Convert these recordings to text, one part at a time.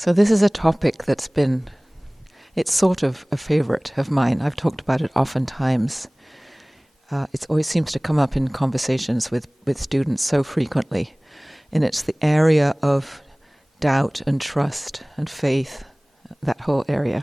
So, this is a topic that's been, it's sort of a favorite of mine. I've talked about it oftentimes. Uh, it always seems to come up in conversations with, with students so frequently. And it's the area of doubt and trust and faith, that whole area.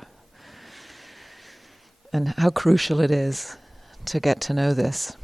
And how crucial it is to get to know this.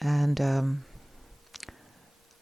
And um,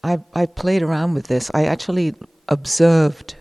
I, I played around with this. I actually observed,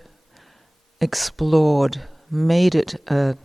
explored, made it a,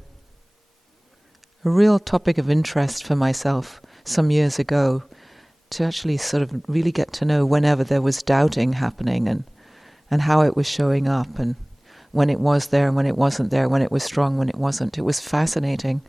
a real topic of interest for myself some years ago to actually sort of really get to know whenever there was doubting happening and, and how it was showing up and when it was there and when it wasn't there, when it was strong, when it wasn't. It was fascinating.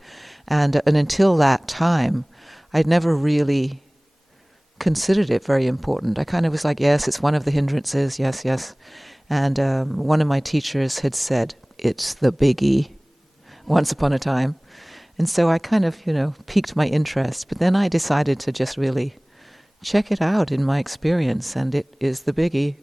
And, and until that time, I'd never really considered it very important. I kind of was like, yes, it's one of the hindrances, yes, yes. And um, one of my teachers had said, it's the biggie, once upon a time. And so I kind of, you know, piqued my interest. But then I decided to just really check it out in my experience, and it is the biggie.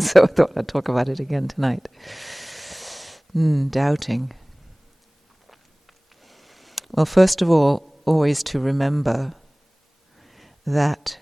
so I thought I'd talk about it again tonight. Mm, doubting. Well, first of all, always to remember that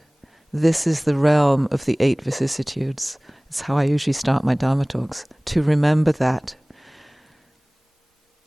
this is the realm of the eight vicissitudes. It's how I usually start my Dharma talks. To remember that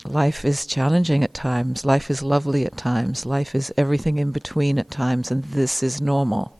life is challenging at times, life is lovely at times, life is everything in between at times, and this is normal.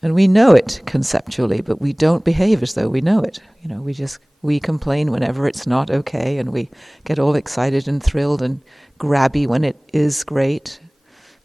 And we know it conceptually, but we don't behave as though we know it. You know, we just we complain whenever it's not okay, and we get all excited and thrilled and grabby when it is great,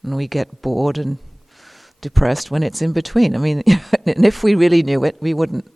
and we get bored and depressed when it's in between. I mean, and if we really knew it, we wouldn't,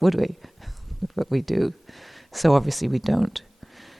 would we? but we do. So obviously we don't.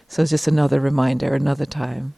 So it's just another reminder, another time.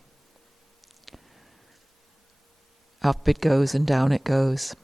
Up it goes and down it goes.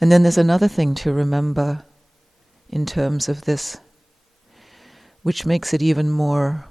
And then there's another thing to remember in terms of this, which makes it even more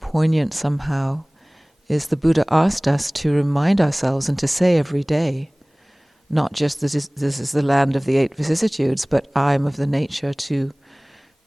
poignant somehow is the Buddha asked us to remind ourselves and to say every day, not just is, this is the land of the eight vicissitudes, but I'm of the nature to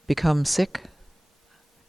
become sick.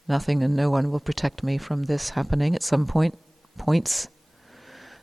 Nothing and no one will protect me from this happening at some point. Points.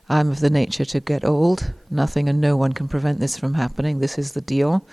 I'm of the nature to get old. Nothing and no one can prevent this from happening. This is the deal.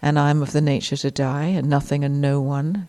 And I'm of the nature to die, and nothing and no one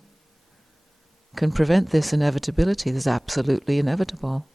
can prevent this inevitability. This is absolutely inevitable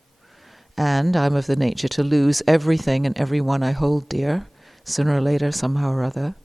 and I'm of the nature to lose everything and everyone I hold dear, sooner or later, somehow or other.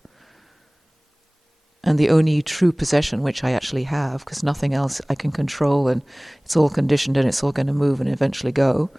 And the only true possession which I actually have, because nothing else I can control and it's all conditioned and it's all going to move and eventually go,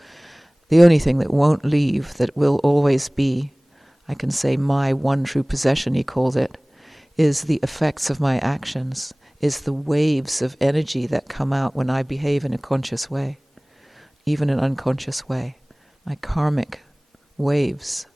the only thing that won't leave, that will always be, I can say, my one true possession, he called it, is the effects of my actions, is the waves of energy that come out when I behave in a conscious way even in unconscious way. My karmic waves.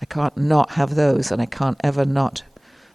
I can't not have those, and I can't ever not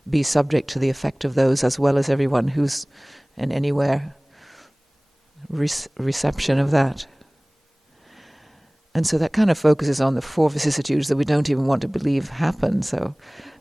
be subject to the effect of those, as well as everyone who's in anywhere re- reception of that. And so that kind of focuses on the four vicissitudes that we don't even want to believe happen. So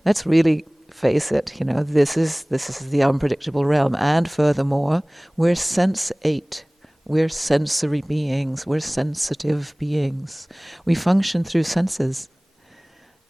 let's really face it, you know, this is this is the unpredictable realm. And furthermore, we're sense eight. We're sensory beings, we're sensitive beings. We function through senses.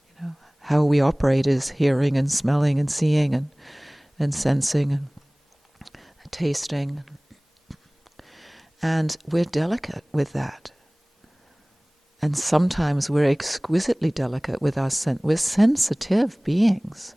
You know, how we operate is hearing and smelling and seeing and, and sensing and tasting. And we're delicate with that. And sometimes we're exquisitely delicate with our sense. We're sensitive beings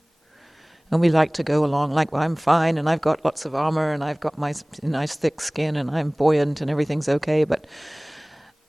and we like to go along like well, I'm fine and I've got lots of armor and I've got my nice thick skin and I'm buoyant and everything's okay, but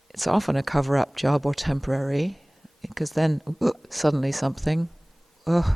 it's often a cover up job or temporary because then uh, suddenly something. Uh,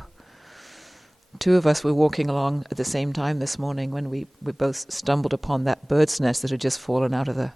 two of us were walking along at the same time this morning when we, we both stumbled upon that bird's nest that had just fallen out of the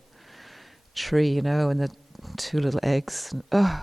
tree, you know, and the two little eggs. And, uh,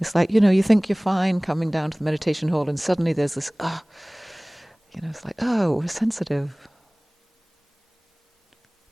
it's like, you know, you think you're fine coming down to the meditation hall, and suddenly there's this, ah, you know, it's like, oh, we're sensitive.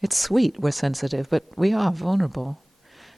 It's sweet we're sensitive, but we are vulnerable.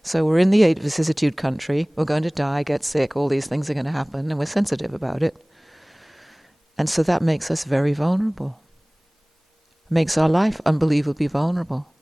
So we're in the eight vicissitude country, we're going to die, get sick, all these things are going to happen, and we're sensitive about it. And so that makes us very vulnerable. Makes our life unbelievably vulnerable.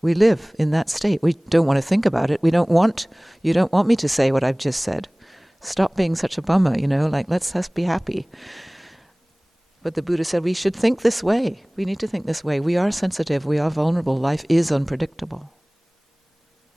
We live in that state. We don't want to think about it. We don't want, you don't want me to say what I've just said. Stop being such a bummer, you know, like let's just be happy. But the Buddha said we should think this way. We need to think this way. We are sensitive, we are vulnerable, life is unpredictable.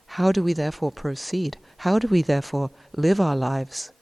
How do we therefore proceed? How do we therefore live our lives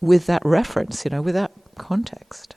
with that reference, you know, with that context.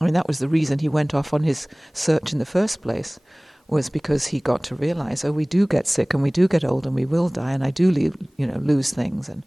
I mean, that was the reason he went off on his search in the first place, was because he got to realize, oh, we do get sick and we do get old and we will die, and I do, leave, you know, lose things, and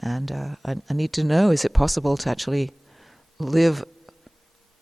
and uh, I, I need to know: is it possible to actually live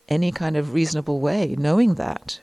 any kind of reasonable way, knowing that?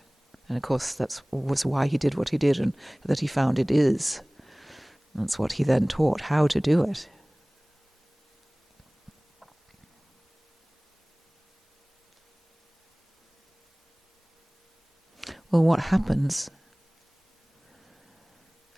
And of course, that was why he did what he did, and that he found it is. That's what he then taught, how to do it. Well, what happens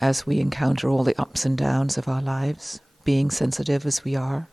as we encounter all the ups and downs of our lives, being sensitive as we are,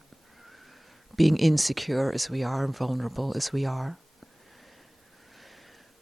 being insecure as we are, and vulnerable as we are?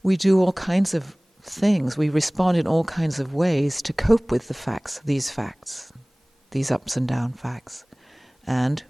We do all kinds of things. We respond in all kinds of ways to cope with the facts, these facts, these ups and down facts. And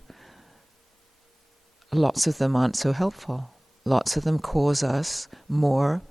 lots of them aren't so helpful. Lots of them cause us more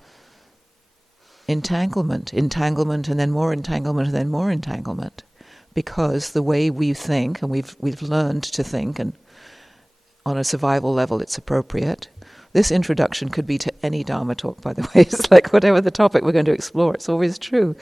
entanglement, entanglement, and then more entanglement, and then more entanglement. Because the way we think, and we've, we've learned to think, and on a survival level it's appropriate, this introduction could be to any Dharma talk, by the way. It's like whatever the topic we're going to explore, it's always true.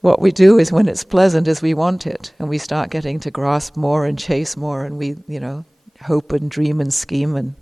What we do is when it's pleasant as we want it, and we start getting to grasp more and chase more, and we, you know, hope and dream and scheme and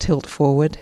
tilt forward.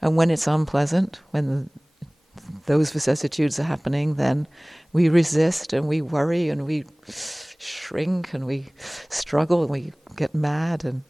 And when it's unpleasant, when those vicissitudes are happening, then we resist and we worry and we shrink and we struggle and we get mad and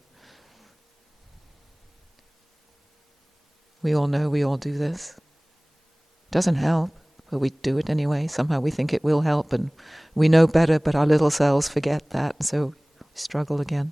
We all know we all do this. It Doesn't help, but we do it anyway. Somehow we think it will help, and we know better, but our little selves forget that, and so we struggle again.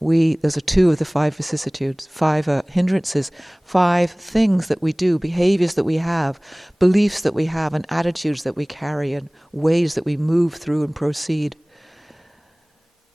We, those are two of the five vicissitudes, five uh, hindrances, five things that we do, behaviors that we have, beliefs that we have, and attitudes that we carry, and ways that we move through and proceed,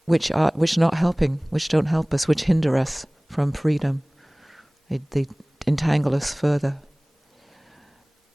which are which not helping, which don't help us, which hinder us from freedom. They, they entangle us further.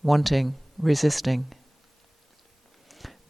Wanting, resisting.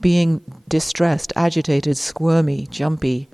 Being distressed, agitated, squirmy, jumpy,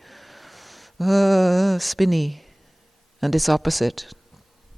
uh, spinny, and its opposite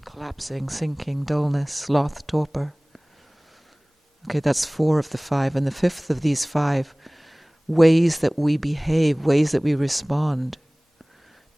collapsing, sinking, dullness, sloth, torpor. Okay, that's four of the five. And the fifth of these five ways that we behave, ways that we respond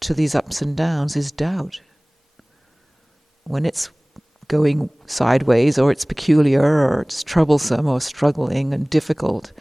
to these ups and downs is doubt when it's going sideways or it's peculiar or it's troublesome or struggling and difficult,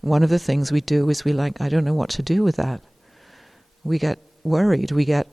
one of the things we do is we like, I don't know what to do with that. We get worried, we get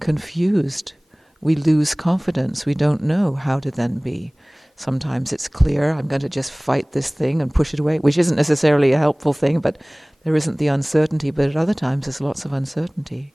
confused, we lose confidence, we don't know how to then be. Sometimes it's clear, I'm going to just fight this thing and push it away, which isn't necessarily a helpful thing, but there isn't the uncertainty, but at other times there's lots of uncertainty.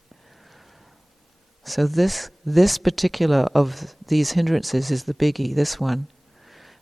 So this this particular of these hindrances is the biggie, this one,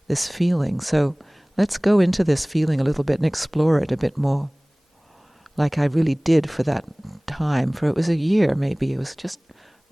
this feeling. So let's go into this feeling a little bit and explore it a bit more. Like I really did for that time, for it was a year maybe. It was just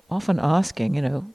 often asking, you know,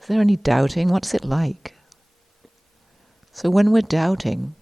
is there any doubting? What's it like? So when we're doubting,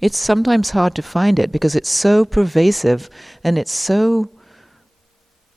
it's sometimes hard to find it because it's so pervasive and it's so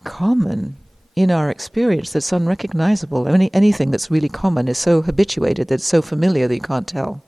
common in our experience that's unrecognizable. Any, anything that's really common is so habituated that it's so familiar that you can't tell.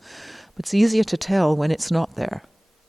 But it's easier to tell when it's not there.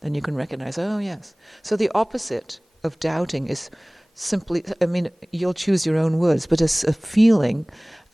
Then you can recognize, oh, yes. So the opposite of doubting is simply, I mean, you'll choose your own words, but it's a feeling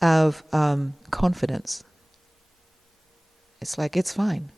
of um, confidence. It's like, it's fine.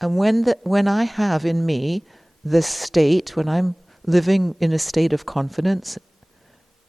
And when, the, when I have in me this state, when I'm living in a state of confidence,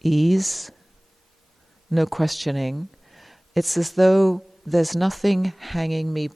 ease, no questioning. It's as though there's nothing hanging me,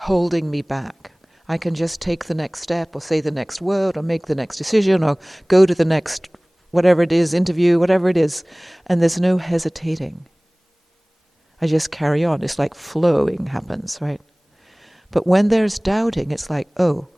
holding me back. I can just take the next step or say the next word or make the next decision or go to the next whatever it is, interview, whatever it is, and there's no hesitating. I just carry on. It's like flowing happens, right? But when there's doubting, it's like, oh,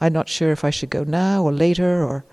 I'm not sure if I should go now or later or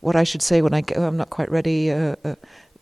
what I should say when I go. I'm not quite ready. Uh, uh,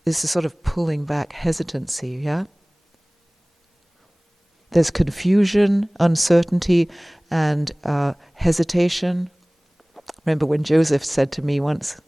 this is sort of pulling back hesitancy, yeah? There's confusion, uncertainty, and uh, hesitation. Remember when Joseph said to me once,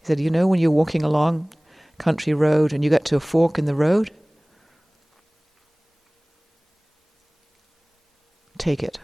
he said, You know, when you're walking along country road and you get to a fork in the road, take it.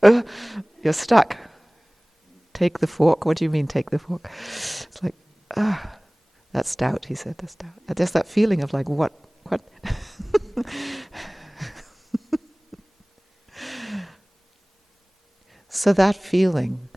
you're stuck. Take the fork. What do you mean, take the fork? It's like, ah, that's doubt, he said, that's doubt. There's that feeling of like, what, what? so that feeling,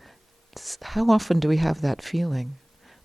how often do we have that feeling?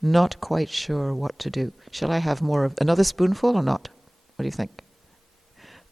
Not quite sure what to do. Shall I have more of another spoonful or not? What do you think?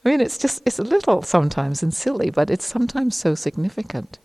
I mean, it's just, it's a little sometimes and silly, but it's sometimes so significant.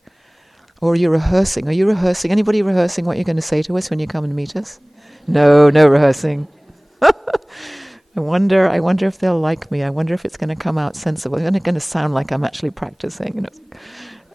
Or you're rehearsing. Are you rehearsing? Anybody rehearsing what you're going to say to us when you come and meet us? No, no rehearsing. I wonder. I wonder if they'll like me. I wonder if it's going to come out sensible. It's going to sound like I'm actually practicing. You know,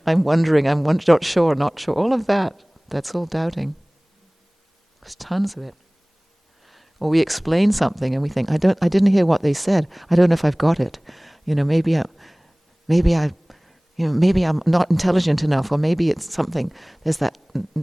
I'm wondering. I'm not sure. Not sure. All of that. That's all doubting. There's tons of it. Or we explain something and we think, I don't. I didn't hear what they said. I don't know if I've got it. You know, maybe I, maybe I, you know, maybe I'm not intelligent enough, or maybe it's something. There's that.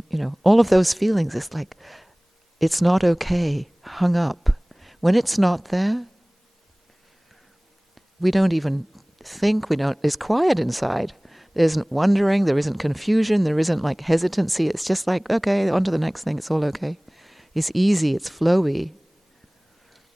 You know, all of those feelings. It's like it's not okay, hung up. When it's not there, we don't even think, we don't, it's quiet inside. There isn't wondering, there isn't confusion, there isn't like hesitancy. It's just like, okay, on to the next thing, it's all okay. It's easy, it's flowy.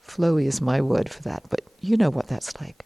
Flowy is my word for that, but you know what that's like.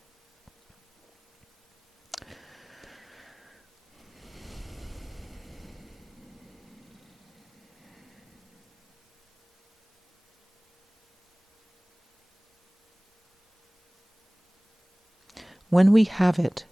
When we have it,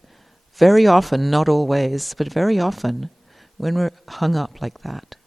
very often, not always, but very often, when we're hung up like that,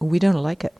we don't like it.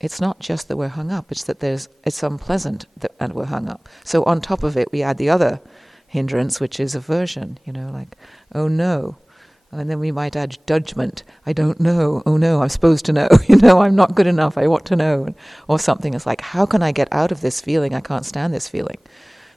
It's not just that we're hung up, it's that there's it's unpleasant that, and we're hung up. So on top of it we add the other hindrance, which is aversion, you know, like, oh no. And then we might add judgment. I don't know. Oh no, I'm supposed to know. you know, I'm not good enough. I want to know. Or something is like, how can I get out of this feeling? I can't stand this feeling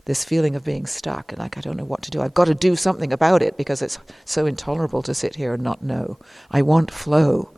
this feeling of being stuck and like I don't know what to do. I've got to do something about it because it's so intolerable to sit here and not know. I want flow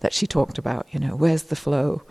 that she talked about, you know, where's the flow?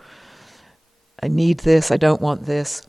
I need this, I don't want this.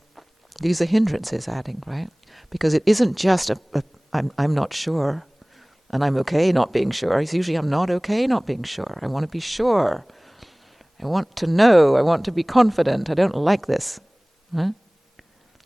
These are hindrances adding, right? Because it isn't just a, a I'm I'm not sure and I'm okay not being sure. It's usually I'm not okay not being sure. I want to be sure. I want to know. I want to be confident. I don't like this. Huh?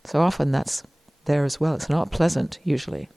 So often that's there as well. It's not pleasant, usually.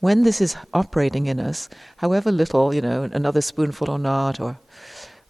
When this is operating in us, however little, you know, another spoonful or not, or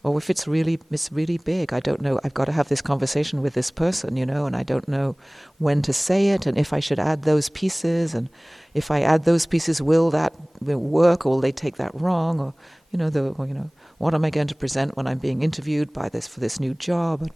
or if it's really it's really big, I don't know. I've got to have this conversation with this person, you know, and I don't know when to say it, and if I should add those pieces, and if I add those pieces, will that work, or will they take that wrong, or you know, the you know, what am I going to present when I'm being interviewed by this for this new job?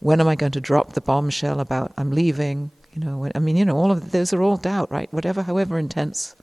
When am I going to drop the bombshell about I'm leaving? You know, when, I mean, you know, all of those are all doubt, right? Whatever, however intense,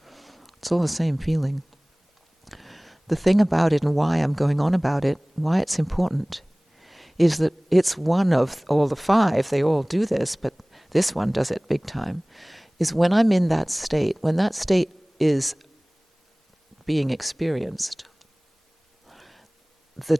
it's all the same feeling. The thing about it and why I'm going on about it, why it's important, is that it's one of all the five. They all do this, but this one does it big time. Is when I'm in that state, when that state is being experienced, the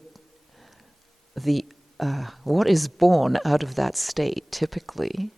the uh, what is born out of that state, typically,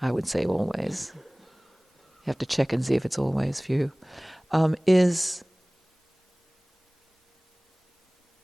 I would say always, you have to check and see if it's always for you, um, is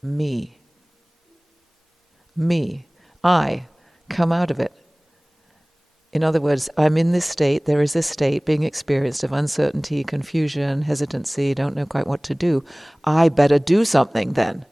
me. Me. I come out of it. In other words, I'm in this state, there is this state being experienced of uncertainty, confusion, hesitancy, don't know quite what to do. I better do something then.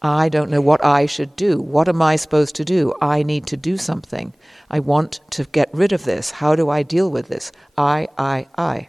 I don't know what I should do. What am I supposed to do? I need to do something. I want to get rid of this. How do I deal with this? I, I, I.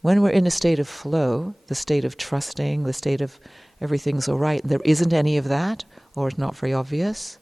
When we're in a state of flow, the state of trusting, the state of everything's all right, there isn't any of that, or it's not very obvious,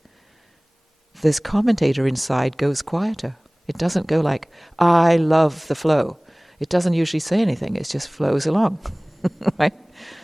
this commentator inside goes quieter. It doesn't go like, I love the flow. It doesn't usually say anything, it just flows along. right?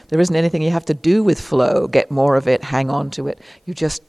There isn't anything you have to do with flow, get more of it, hang on to it. You just,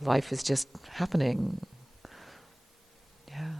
life is just happening. Yeah.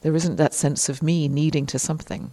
There isn't that sense of me needing to something.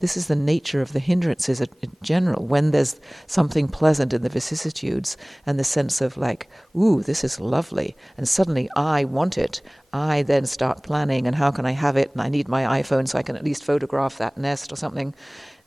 This is the nature of the hindrances in general. When there's something pleasant in the vicissitudes and the sense of like, ooh, this is lovely, and suddenly I want it, I then start planning and how can I have it, and I need my iPhone so I can at least photograph that nest or something.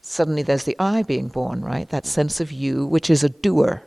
Suddenly there's the I being born, right? That sense of you, which is a doer.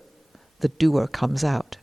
The doer comes out.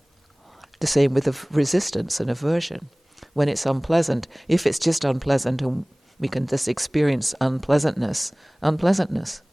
The same with the resistance and aversion. When it's unpleasant, if it's just unpleasant and we can just experience unpleasantness, unpleasantness.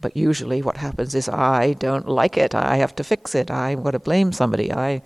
But usually what happens is I don't like it. I have to fix it. I want to blame somebody. I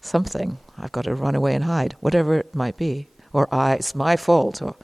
something. I've got to run away and hide, whatever it might be. Or I it's my fault or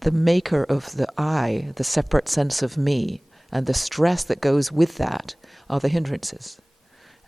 The maker of the I, the separate sense of me, and the stress that goes with that are the hindrances.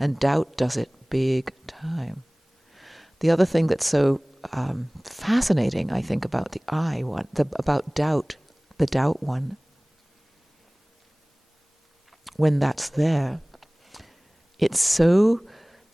And doubt does it big time. The other thing that's so um, fascinating, I think, about the I one, the, about doubt, the doubt one, when that's there, it's so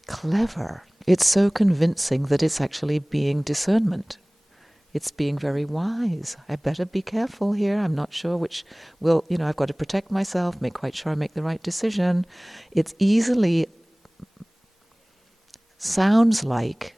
clever, it's so convincing that it's actually being discernment. It's being very wise. I better be careful here. I'm not sure which will, you know, I've got to protect myself, make quite sure I make the right decision. It's easily sounds like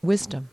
wisdom.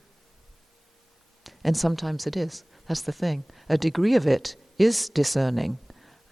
And sometimes it is. That's the thing. A degree of it is discerning.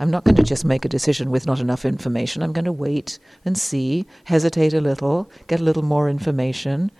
I'm not going to just make a decision with not enough information. I'm going to wait and see, hesitate a little, get a little more information,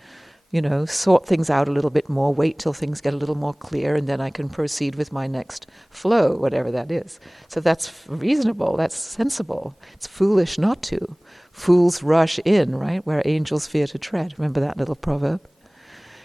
you know, sort things out a little bit more, wait till things get a little more clear, and then I can proceed with my next flow, whatever that is. So that's reasonable, that's sensible. It's foolish not to. Fools rush in, right, where angels fear to tread. Remember that little proverb?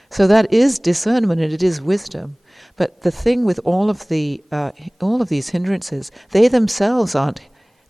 So that is discernment and it is wisdom. But the thing with all of the uh, all of these hindrances, they themselves aren't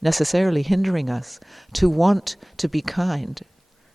necessarily hindering us. To want to be kind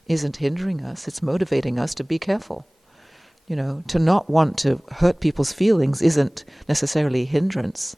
isn't hindering us. It's motivating us to be careful. You know, to not want to hurt people's feelings isn't necessarily hindrance.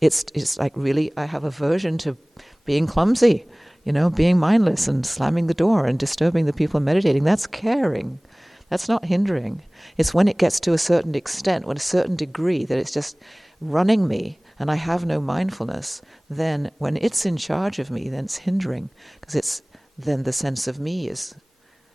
It's it's like really I have aversion to being clumsy, you know, being mindless and slamming the door and disturbing the people meditating. That's caring. That's not hindering. It's when it gets to a certain extent, when a certain degree, that it's just running me and I have no mindfulness, then when it's in charge of me, then it's hindering because it's then the sense of me is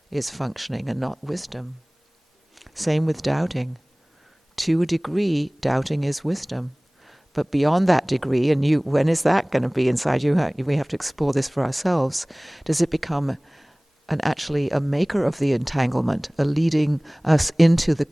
is functioning and not wisdom. Same with doubting. To a degree, doubting is wisdom. But beyond that degree, and you, when is that going to be inside you? We have to explore this for ourselves. Does it become and actually a maker of the entanglement, a leading us into the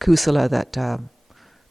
kusala that um,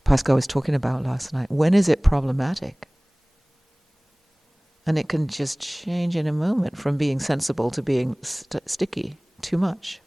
Pascal was talking about last night. When is it problematic? And it can just change in a moment from being sensible to being st- sticky, too much.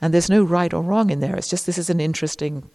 And there's no right or wrong in there. It's just this is an interesting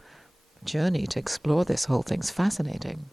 journey to explore this whole thing. It's fascinating.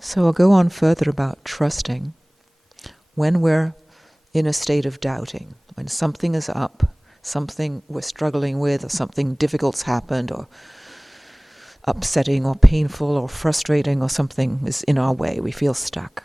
So I'll go on further about trusting. When we're in a state of doubting, when something is up, something we're struggling with, or something difficult's happened, or upsetting, or painful, or frustrating, or something is in our way, we feel stuck.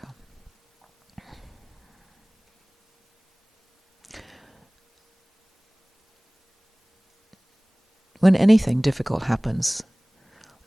When anything difficult happens,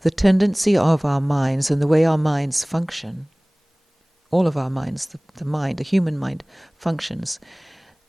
the tendency of our minds and the way our minds function, all of our minds, the, the mind, the human mind functions,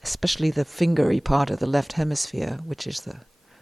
especially the fingery part of the left hemisphere, which is the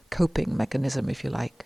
coping mechanism, if you like,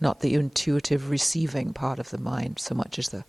not the intuitive receiving part of the mind so much as the,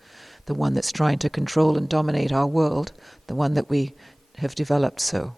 the one that's trying to control and dominate our world, the one that we have developed so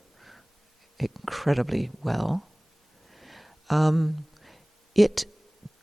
incredibly well. Um, it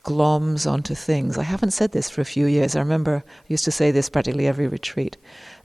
gloms onto things. I haven't said this for a few years. I remember I used to say this practically every retreat.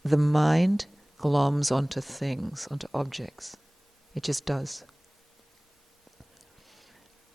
The mind gloms onto things, onto objects. It just does.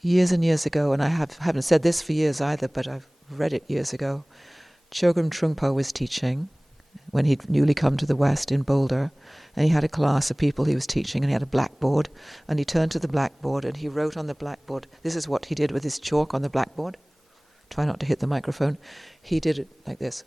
Years and years ago, and I have, haven't said this for years either, but I've read it years ago, Chogyam Trungpa was teaching when he'd newly come to the West in Boulder, and he had a class of people he was teaching, and he had a blackboard, and he turned to the blackboard and he wrote on the blackboard. This is what he did with his chalk on the blackboard. Try not to hit the microphone. He did it like this,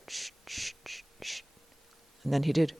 and then he did.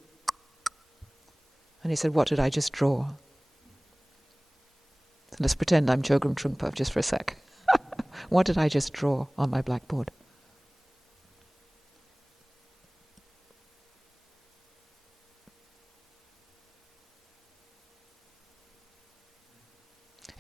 And he said, What did I just draw? So let's pretend I'm Chogyam Trungpa just for a sec. what did I just draw on my blackboard?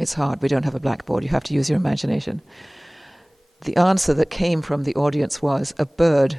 It's hard. We don't have a blackboard. You have to use your imagination. The answer that came from the audience was a bird,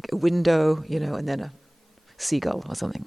like a window, you know, and then a seagull or something.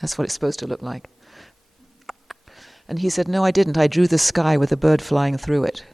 That's what it's supposed to look like. And he said, No, I didn't. I drew the sky with a bird flying through it.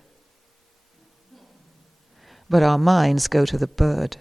But our minds go to the bird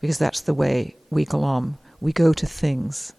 because that's the way we glom. We go to things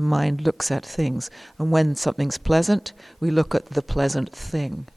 the mind looks at things. And when something's pleasant, we look at the pleasant thing.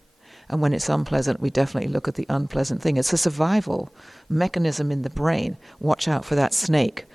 And when it's unpleasant, we definitely look at the unpleasant thing. It's a survival mechanism in the brain. Watch out for that snake.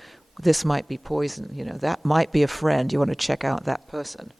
This might be poison. You know, that might be a friend. You want to check out that person.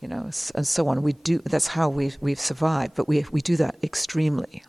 You know, and so on. We do. That's how we've we've survived. But we we do that extremely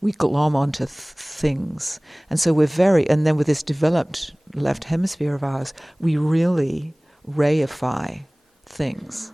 we glom onto th- things. And so we're very, and then with this developed left hemisphere of ours, we really reify things.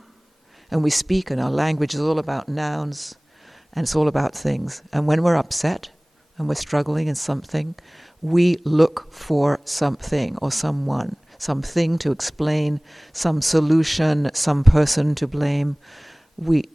And we speak, and our language is all about nouns, and it's all about things. And when we're upset and we're struggling in something, we look for something or someone, something to explain, some solution, some person to blame. We,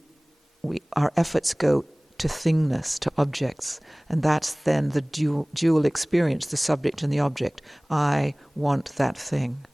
we, our efforts go to thingness, to objects. And that's then the dual, dual experience, the subject and the object. I want that thing.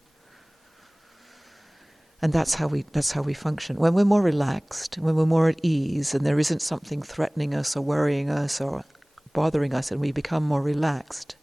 And that's how we that's how we function. When we're more relaxed, when we're more at ease, and there isn't something threatening us or worrying us or bothering us, and we become more relaxed,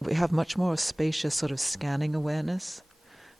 we have much more spacious sort of scanning awareness,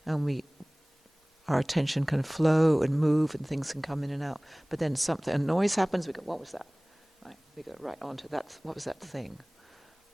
and we our attention can flow and move and things can come in and out. But then something, a noise happens, we go, what was that? Right, we go right onto that, what was that thing?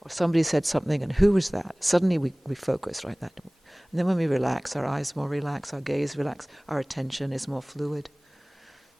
Or somebody said something and who was that? Suddenly we, we focus, right? That. And then when we relax, our eyes more relax, our gaze relax, our attention is more fluid.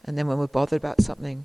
And then when we're bothered about something,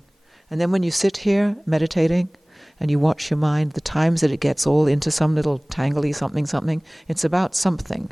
and then when you sit here meditating and you watch your mind, the times that it gets all into some little tangly something something, it's about something.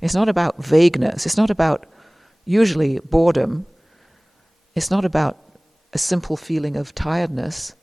It's not about vagueness. It's not about, usually, boredom. It's not about a simple feeling of tiredness.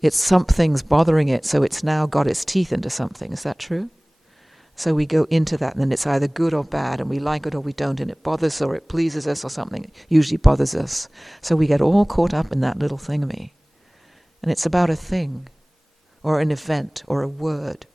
It's something's bothering it, so it's now got its teeth into something. Is that true? So we go into that, and then it's either good or bad, and we like it or we don't, and it bothers or it pleases us or something. It usually bothers us. So we get all caught up in that little thingamy. And it's about a thing, or an event, or a word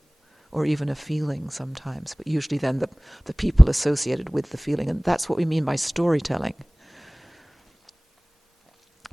or even a feeling sometimes, but usually then the, the people associated with the feeling. And that's what we mean by storytelling.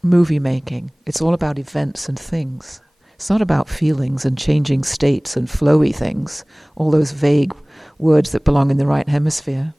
Movie making, it's all about events and things. It's not about feelings and changing states and flowy things, all those vague words that belong in the right hemisphere.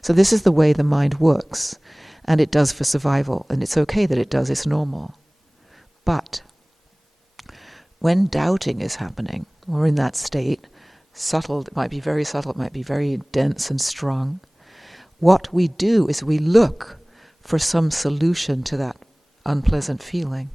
So, this is the way the mind works, and it does for survival, and it's okay that it does, it's normal. But when doubting is happening, or in that state, subtle, it might be very subtle, it might be very dense and strong. What we do is we look for some solution to that unpleasant feeling.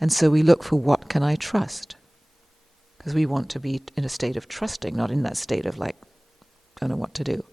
And so we look for what can I trust? Because we want to be in a state of trusting, not in that state of like, don't know what to do.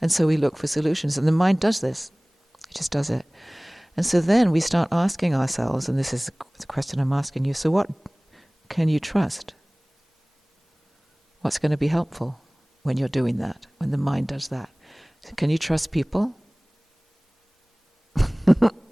And so we look for solutions. And the mind does this, it just does it. And so then we start asking ourselves, and this is the question I'm asking you so what can you trust? What's going to be helpful when you're doing that, when the mind does that? Can you trust people?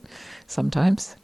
sometimes.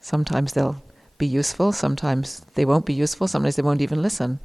Sometimes they'll be useful, sometimes they won't be useful, sometimes they won't even listen.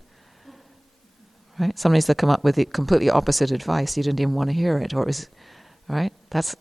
Right? Sometimes they'll come up with the completely opposite advice, you didn't even want to hear it, or it was, right? That's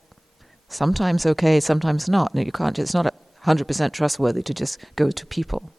sometimes okay, sometimes not. No, you can't, it's not 100% trustworthy to just go to people.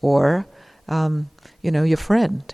Or, um, you know, your friend.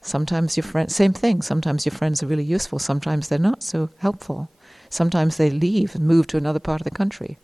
Sometimes your friend, same thing, sometimes your friends are really useful, sometimes they're not so helpful. Sometimes they leave and move to another part of the country.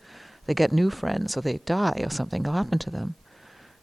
They get new friends or they die or something will happen to them.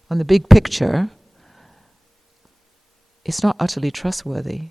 On the big picture, it's not utterly trustworthy.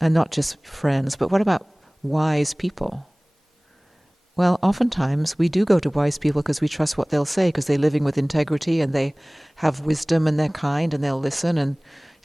And not just friends, but what about wise people? Well, oftentimes we do go to wise people because we trust what they'll say because they're living with integrity and they have wisdom and they're kind and they'll listen and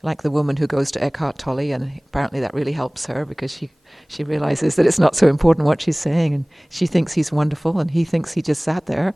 like the woman who goes to Eckhart Tolle and apparently that really helps her because she she realizes that it's not so important what she's saying and she thinks he's wonderful and he thinks he just sat there.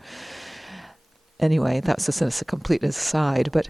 Anyway, that's just a complete aside, but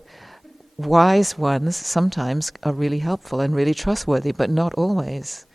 wise ones sometimes are really helpful and really trustworthy, but not always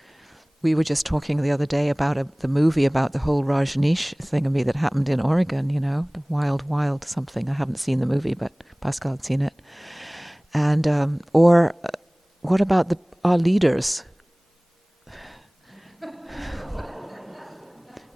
we were just talking the other day about a, the movie about the whole Rajneesh thingamy that happened in Oregon, you know, the wild, wild something. I haven't seen the movie, but Pascal had seen it. And, um, or uh, what about the, our leaders?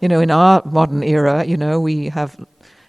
you know, in our modern era, you know, we have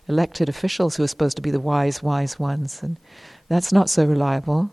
elected officials who are supposed to be the wise, wise ones, and that's not so reliable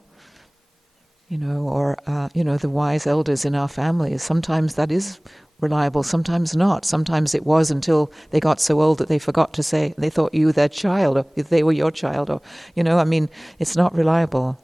you know, or uh, you know, the wise elders in our families. Sometimes that is reliable, sometimes not. Sometimes it was until they got so old that they forgot to say they thought you their child, or they were your child, or you know, I mean, it's not reliable.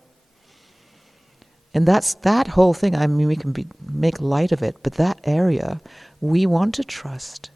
And that's that whole thing. I mean, we can be, make light of it, but that area we want to trust.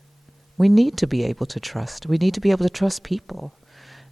We need to be able to trust. We need to be able to trust people.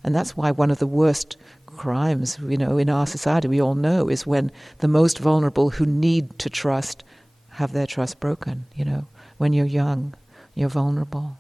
And that's why one of the worst crimes, you know, in our society, we all know, is when the most vulnerable who need to trust have their trust broken, you know. When you're young, you're vulnerable.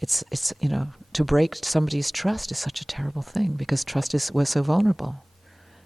It's, it's, you know, to break somebody's trust is such a terrible thing because trust is, we're so vulnerable.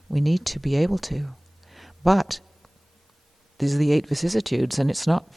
We need to be able to. But these are the eight vicissitudes and it's not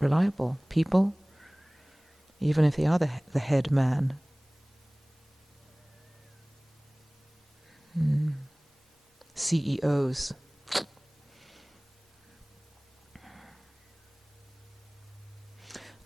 reliable. People, even if they are the, the head man, Mm. CEOs.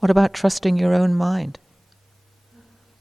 What about trusting your own mind?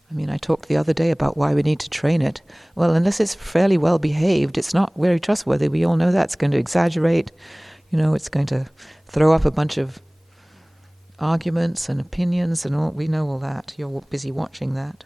I mean, I talked the other day about why we need to train it. Well, unless it's fairly well behaved, it's not very trustworthy. We all know that's going to exaggerate. You know, it's going to throw up a bunch of arguments and opinions and all. We know all that. You're busy watching that.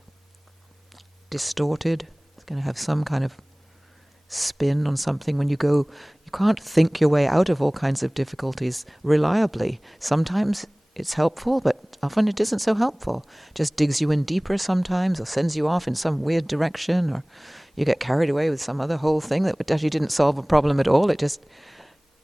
Distorted. It's going to have some kind of spin on something when you go, you can't think your way out of all kinds of difficulties reliably. Sometimes it's helpful, but often it isn't so helpful. Just digs you in deeper sometimes, or sends you off in some weird direction, or you get carried away with some other whole thing that actually didn't solve a problem at all. It just,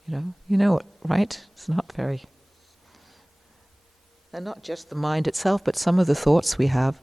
you know, you know, right? It's not very. And not just the mind itself, but some of the thoughts we have,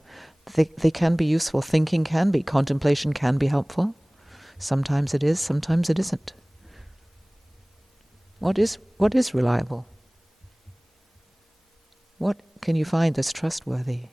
they, they can be useful. Thinking can be, contemplation can be helpful. Sometimes it is, sometimes it isn't. What is, what is reliable? What can you find that's trustworthy?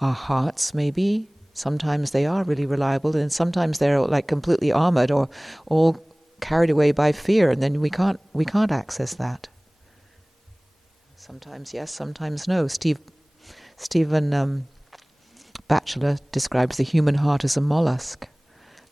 Our hearts, maybe. Sometimes they are really reliable, and sometimes they're like completely armored or all carried away by fear, and then we can't we can't access that. Sometimes yes, sometimes no. Steve Stephen um, Batchelor describes the human heart as a mollusk.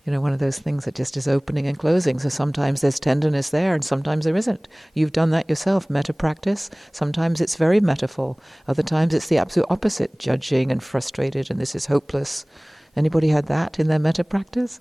You know, one of those things that just is opening and closing. So sometimes there's tenderness there and sometimes there isn't. You've done that yourself, metta practice. Sometimes it's very metaphor. Other times it's the absolute opposite, judging and frustrated and this is hopeless. Anybody had that in their metta practice?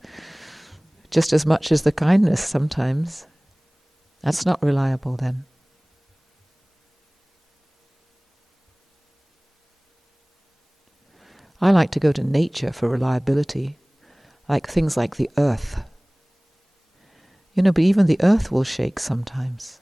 Just as much as the kindness sometimes. That's not reliable then. I like to go to nature for reliability, like things like the earth. You know, but even the earth will shake sometimes.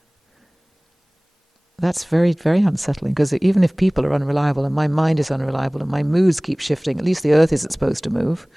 That's very, very unsettling because even if people are unreliable and my mind is unreliable and my moods keep shifting, at least the earth isn't supposed to move.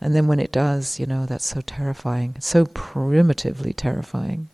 And then when it does, you know, that's so terrifying. So primitively terrifying.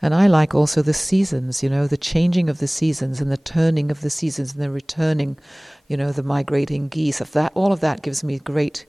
And I like also the seasons, you know, the changing of the seasons and the turning of the seasons and the returning, you know, the migrating geese. That, all of that gives me great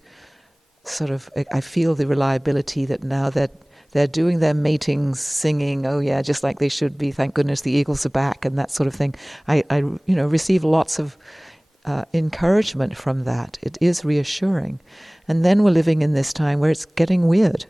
sort of. I feel the reliability that now that they're doing their matings, singing, oh yeah, just like they should be. Thank goodness the eagles are back and that sort of thing. I, I you know, receive lots of uh, encouragement from that. It is reassuring. And then we're living in this time where it's getting weird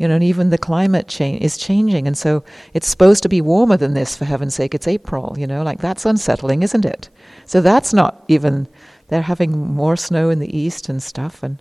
you know, and even the climate change is changing, and so it's supposed to be warmer than this. For heaven's sake, it's April. You know, like that's unsettling, isn't it? So that's not even. They're having more snow in the east and stuff, and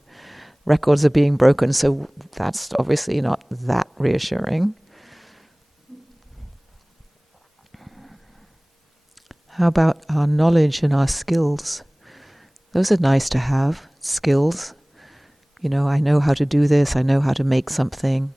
records are being broken. So that's obviously not that reassuring. How about our knowledge and our skills? Those are nice to have, skills. You know, I know how to do this, I know how to make something.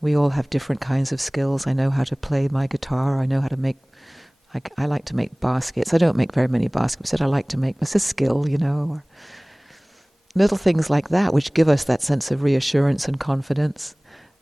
We all have different kinds of skills. I know how to play my guitar, I know how to make, I, I like to make baskets. I don't make very many baskets, but I like to make, it's a skill, you know. Or little things like that, which give us that sense of reassurance and confidence.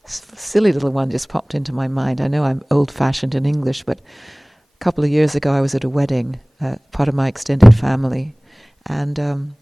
silly little one just popped into my mind. I know I'm old fashioned in English, but a couple of years ago I was at a wedding, uh, part of my extended family, and um,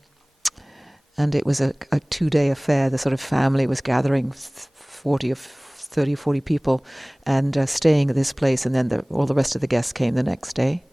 and it was a, a two day affair. The sort of family was gathering 40 or 30 or 40 people and uh, staying at this place, and then the, all the rest of the guests came the next day.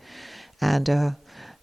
And uh,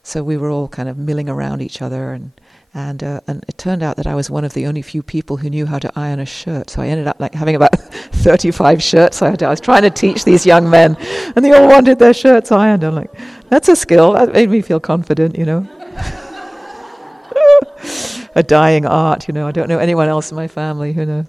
so we were all kind of milling around each other, and and uh, and it turned out that I was one of the only few people who knew how to iron a shirt. So I ended up like having about 35 shirts. I, I was trying to teach these young men, and they all wanted their shirts ironed. I'm like, that's a skill. That made me feel confident, you know. a dying art. You know, I don't know anyone else in my family who knows.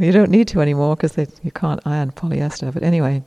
You don't need to anymore because you can't iron polyester. But anyway,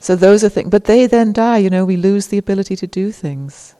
so those are things. But they then die. You know, we lose the ability to do things.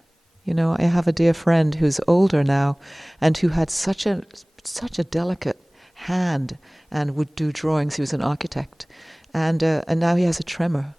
You know, I have a dear friend who's older now, and who had such a such a delicate hand and would do drawings. He was an architect, and uh, and now he has a tremor,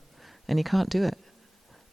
and he can't do it.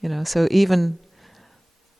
You know, so even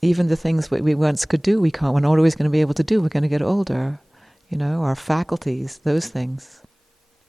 even the things we once could do, we can't. We're not always going to be able to do. We're going to get older. You know, our faculties, those things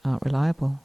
aren't reliable.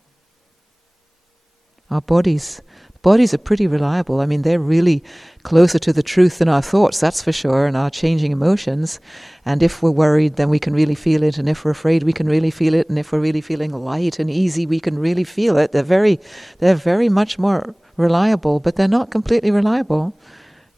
Our bodies, bodies are pretty reliable. I mean, they're really closer to the truth than our thoughts, that's for sure, and our changing emotions. And if we're worried, then we can really feel it. And if we're afraid, we can really feel it. And if we're really feeling light and easy, we can really feel it. They're very, they're very much more reliable, but they're not completely reliable.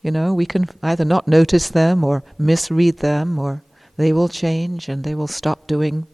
You know, we can either not notice them or misread them, or they will change and they will stop doing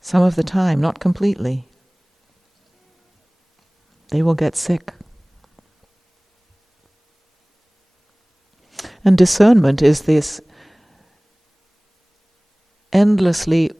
some of the time, not completely. They will get sick. And discernment is this endlessly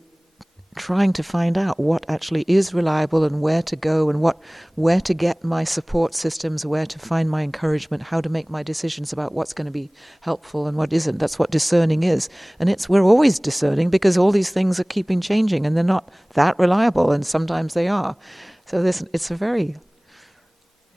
trying to find out what actually is reliable and where to go and what where to get my support systems, where to find my encouragement, how to make my decisions about what's going to be helpful and what isn't. That's what discerning is. And it's we're always discerning because all these things are keeping changing and they're not that reliable and sometimes they are. So this it's a very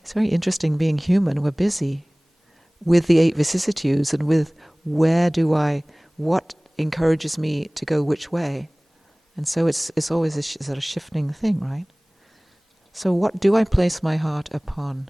it's very interesting being human. We're busy with the eight vicissitudes and with where do I what encourages me to go which way and so it's, it's always a sh- shifting thing, right? So, what do I place my heart upon?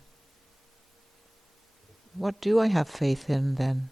What do I have faith in then?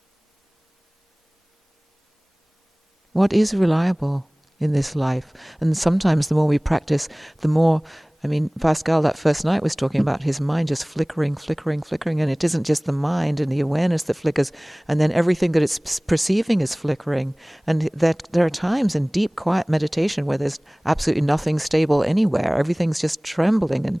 What is reliable in this life? And sometimes the more we practice, the more I mean, Pascal that first night was talking about his mind just flickering, flickering, flickering, and it isn't just the mind and the awareness that flickers, and then everything that it's perceiving is flickering. And that there are times in deep, quiet meditation where there's absolutely nothing stable anywhere. Everything's just trembling, and,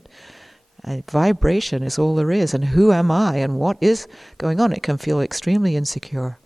and vibration is all there is. And who am I, and what is going on? It can feel extremely insecure.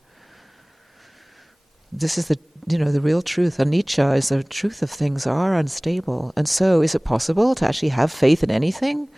This is the you know, the real truth. Anicca is the truth of things are unstable. And so, is it possible to actually have faith in anything?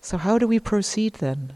So, how do we proceed then?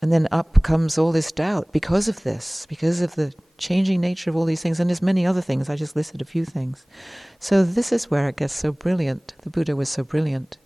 And then up comes all this doubt because of this, because of the changing nature of all these things, and there's many other things. I just listed a few things. So, this is where it gets so brilliant. The Buddha was so brilliant.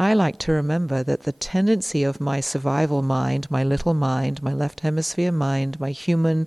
I like to remember that the tendency of my survival mind, my little mind, my left hemisphere mind, my human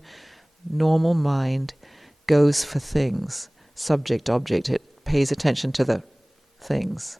normal mind goes for things. subject object, it pays attention to the things.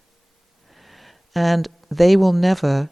And they will never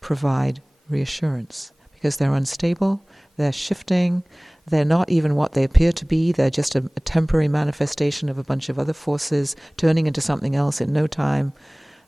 provide reassurance because they're unstable, they're shifting, they're not even what they appear to be, they're just a, a, temporary manifestation of a bunch of other forces turning into something else in no time.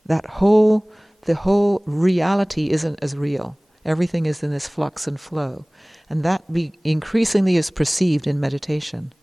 That whole, the whole reality isn't as real. Everything is in this flux and flow. And that be, increasingly is perceived in meditation.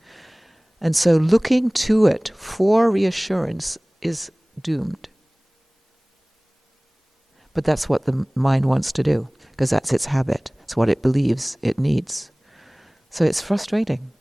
And so looking to it for reassurance is doomed. But that's what the mind wants to do, because that's its habit. It's what it believes it needs. So it's frustrating.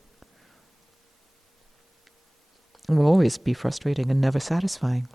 It will always be frustrating and never satisfying.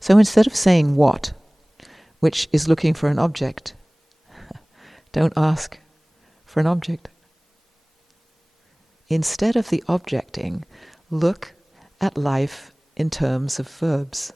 So instead of saying what, which is looking for an object, don't ask for an object. Instead of the objecting, look at life in terms of verbs.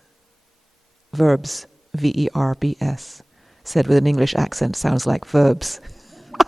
Verbs, V E R B S. Said with an English accent sounds like verbs.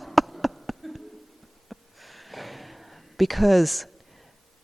because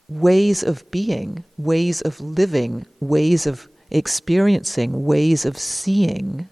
ways of being, ways of living, ways of experiencing, ways of seeing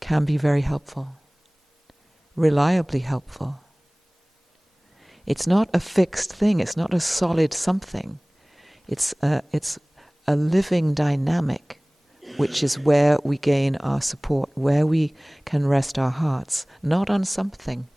can be very helpful, reliably helpful. It's not a fixed thing, it's not a solid something. It's a, it's a living dynamic, which is where we gain our support, where we can rest our hearts, not on something.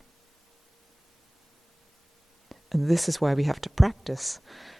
And this is why we have to practice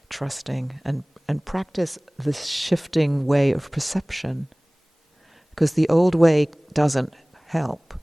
trusting and, and practice this shifting way of perception. Because the old way doesn't help.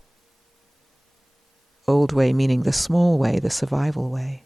Old way meaning the small way, the survival way.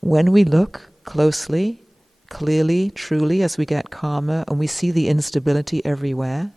When we look closely, clearly, truly, as we get calmer and we see the instability everywhere,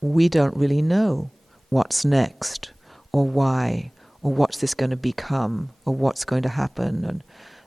we don't really know what's next or why or what's this going to become or what's going to happen and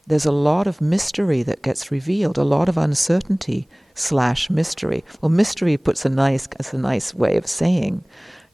there's a lot of mystery that gets revealed, a lot of uncertainty slash mystery. Well, mystery puts a nice, as a nice way of saying,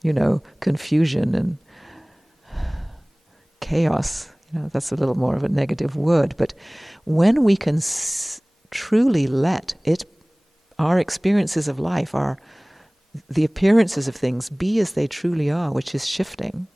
you know, confusion and chaos. You know, that's a little more of a negative word. But when we can s- truly let it, our experiences of life, our the appearances of things be as they truly are, which is shifting,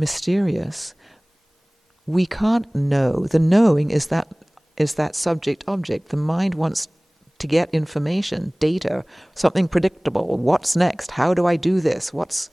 mysterious, we can't know. The knowing is that is that subject object. The mind wants to get information, data, something predictable. What's next? How do I do this? What's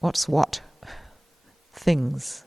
what's what? Things.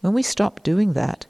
When we stop doing that,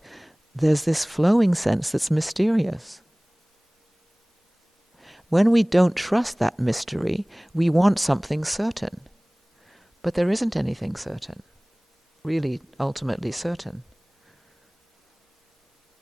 there's this flowing sense that's mysterious. When we don't trust that mystery, we want something certain. But there isn't anything certain really ultimately certain.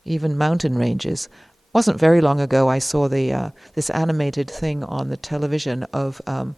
Even mountain ranges. Wasn't very long ago I saw the uh, this animated thing on the television of um,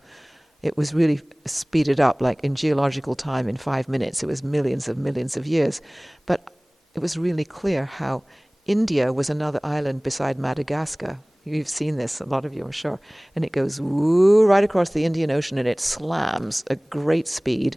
it was really speeded up like in geological time in five minutes. It was millions of millions of years, but it was really clear how India was another island beside Madagascar. You've seen this, a lot of you, I'm sure. And it goes woo right across the Indian Ocean and it slams at great speed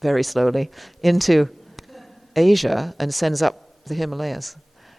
very slowly into Asia and sends up the Himalayas.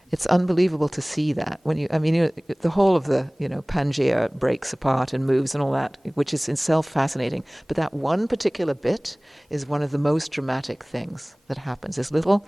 It's unbelievable to see that when you. I mean, you the whole of the you know Pangaea breaks apart and moves and all that, which is itself fascinating. But that one particular bit is one of the most dramatic things that happens. This little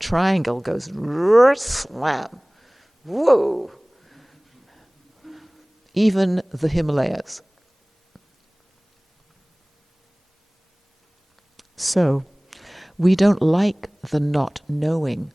triangle goes slam, whoa. Even the Himalayas So, we don't like the not knowing.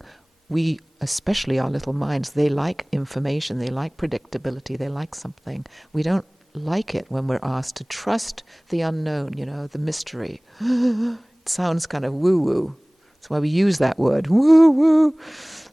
We, especially our little minds, they like information, they like predictability, they like something. We don't like it when we're asked to trust the unknown, you know, the mystery. it sounds kind of woo woo. That's why we use that word. Woo woo.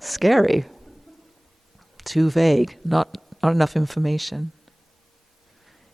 Scary. Too vague. Not, not enough information.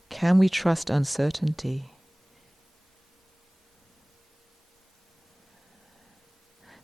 Can we trust uncertainty?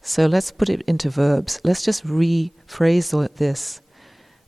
So let's put it into verbs. Let's just rephrase this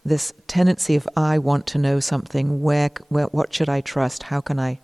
this tendency of I want to know something. Where, where, what should I trust? How can I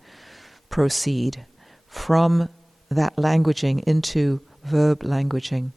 proceed from that languaging into verb languaging.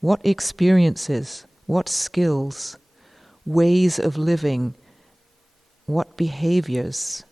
What experiences, what skills, ways of living, what behaviors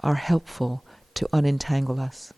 are helpful to unentangle us?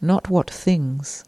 Not what things,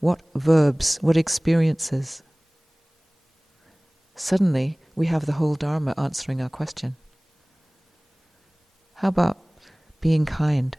what verbs, what experiences. Suddenly, we have the whole Dharma answering our question. How about being kind?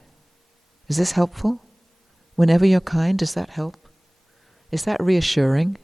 Is this helpful? Whenever you're kind, does that help? Is that reassuring?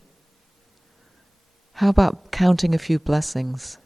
How about counting a few blessings?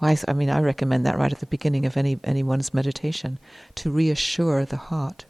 I, I mean, I recommend that right at the beginning of any anyone's meditation to reassure the heart.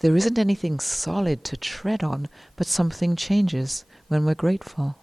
There isn't anything solid to tread on, but something changes when we're grateful.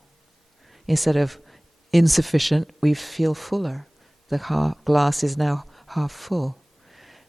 Instead of insufficient, we feel fuller. The glass is now half full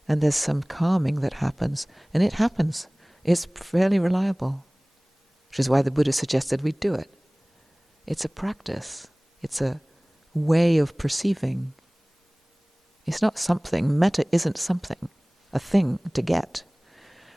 and there's some calming that happens, and it happens. It's fairly reliable, which is why the Buddha suggested we do it. It's a practice, it's a way of perceiving. It's not something. Metta isn't something, a thing to get.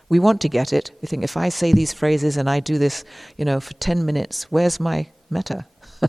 We want to get it. We think if I say these phrases and I do this, you know, for 10 minutes, where's my metta?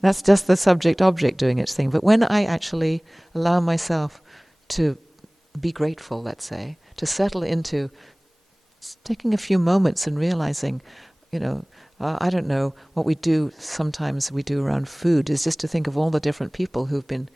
That's just the subject object doing its thing. But when I actually allow myself to be grateful, let's say, to settle into taking a few moments and realizing, you know, uh, I don't know, what we do sometimes we do around food is just to think of all the different people who've been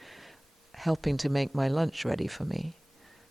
helping to make my lunch ready for me.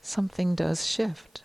Something does shift.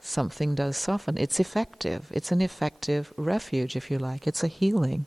Something does soften. It's effective. It's an effective refuge, if you like. It's a healing.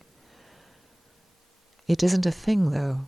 It isn't a thing, though.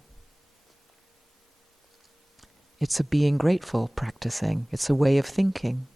It's a being grateful practicing, it's a way of thinking,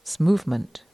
it's movement.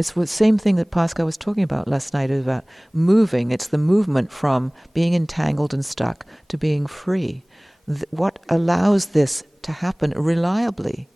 It's the same thing that Pascal was talking about last night about moving. It's the movement from being entangled and stuck to being free. Th- what allows this to happen reliably,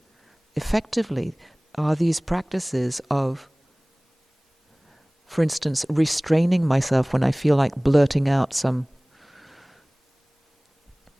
effectively, are these practices of for instance, restraining myself when I feel like blurting out some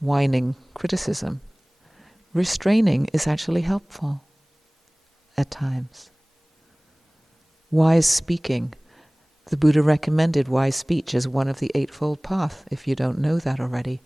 whining criticism. Restraining is actually helpful at times. Wise speaking. The Buddha recommended wise speech as one of the Eightfold Path, if you don't know that already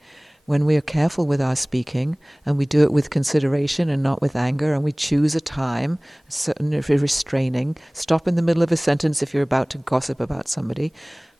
when we are careful with our speaking and we do it with consideration and not with anger and we choose a time, certain restraining, stop in the middle of a sentence if you're about to gossip about somebody,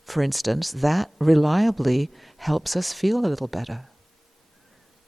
for instance, that reliably helps us feel a little better.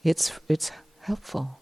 It's, it's helpful.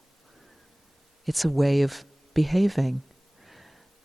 It's a way of behaving.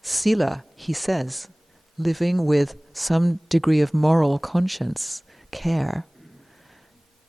Sila, he says, living with some degree of moral conscience, care,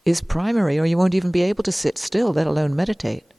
is primary, or you won't even be able to sit still, let alone meditate.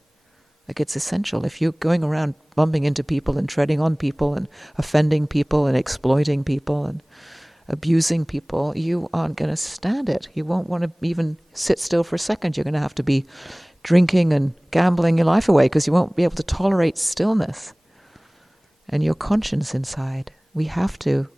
Like it's essential. If you're going around bumping into people and treading on people and offending people and exploiting people and abusing people, you aren't going to stand it. You won't want to even sit still for a second. You're going to have to be drinking and gambling your life away because you won't be able to tolerate stillness and your conscience inside. We have to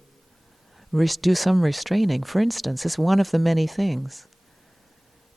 do some restraining. For instance, it's one of the many things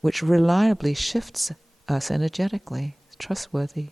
which reliably shifts us energetically. Trustworthy.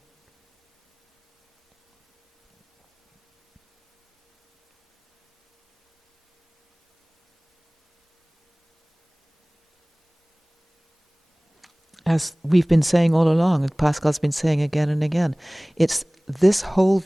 As we've been saying all along, and Pascal's been saying again and again, it's this whole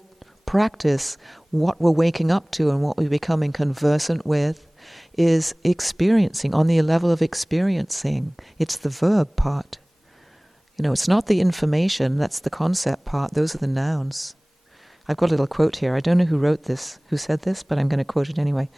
practice, what we're waking up to and what we're becoming conversant with, is experiencing, on the level of experiencing. It's the verb part. You know, it's not the information, that's the concept part, those are the nouns. I've got a little quote here. I don't know who wrote this, who said this, but I'm going to quote it anyway.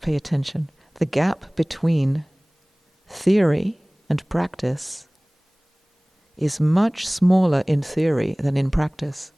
Pay attention. The gap between theory and practice is much smaller in theory than in practice.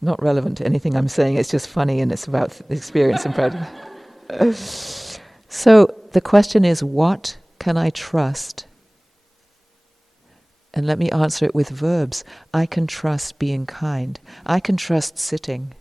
Not relevant to anything I'm saying, it's just funny and it's about experience and practice. so the question is what can I trust? And let me answer it with verbs. I can trust being kind. I can trust sitting.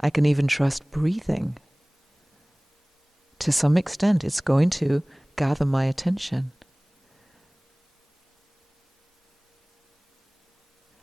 I can even trust breathing. To some extent, it's going to gather my attention.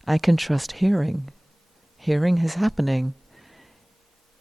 I can trust hearing. Hearing is happening.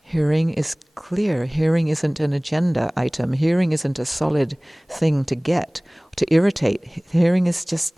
Hearing is clear. Hearing isn't an agenda item. Hearing isn't a solid thing to get, to irritate. Hearing is just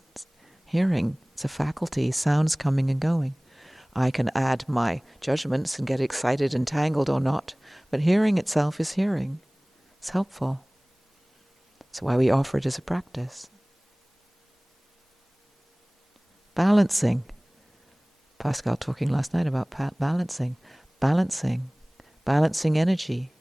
hearing. It's a faculty, sounds coming and going. I can add my judgments and get excited and tangled or not, but hearing itself is hearing. It's helpful. That's why we offer it as a practice. Balancing. Pascal talking last night about balancing. Balancing. Balancing energy.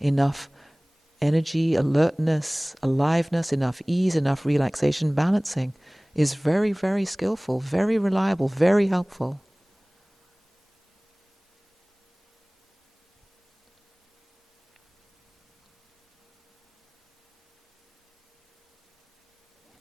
Enough energy, alertness, aliveness, enough ease, enough relaxation. Balancing is very, very skillful, very reliable, very helpful.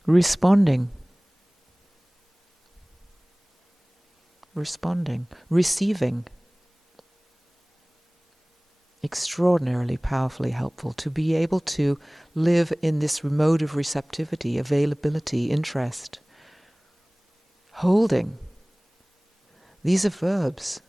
Responding. Responding. Receiving. Extraordinarily powerfully helpful to be able to live in this mode of receptivity, availability, interest. Holding. These are verbs.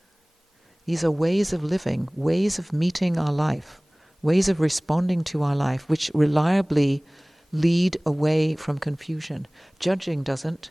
These are ways of living, ways of meeting our life, ways of responding to our life, which reliably lead away from confusion. Judging doesn't.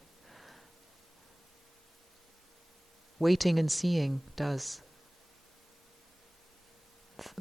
Waiting and seeing does.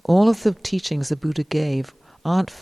All of the teachings the Buddha gave aren't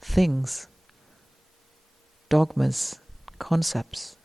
things, dogmas, concepts.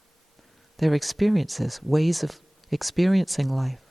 They're experiences, ways of experiencing life.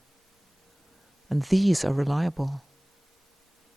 And these are reliable.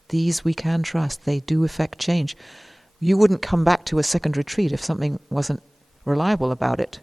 These we can trust. They do affect change you wouldn't come back to a second retreat if something wasn't reliable about it.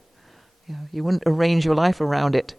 You, know, you wouldn't arrange your life around it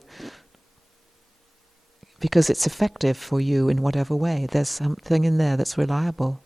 because it's effective for you in whatever way. There's something in there that's reliable.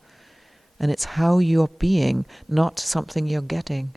And it's how you're being, not something you're getting.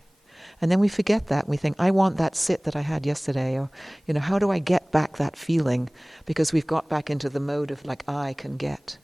And then we forget that. We think, I want that sit that I had yesterday. Or, you know, how do I get back that feeling? Because we've got back into the mode of like, I can get.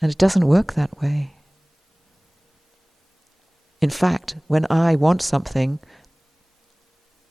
And it doesn't work that way. In fact, when I want something,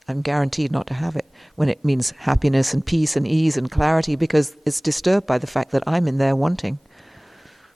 I'm guaranteed not to have it. When it means happiness and peace and ease and clarity, because it's disturbed by the fact that I'm in there wanting.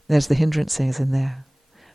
There's the hindrances in there.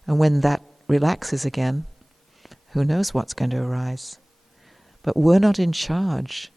And when that relaxes again, who knows what's going to arise? But we're not in charge.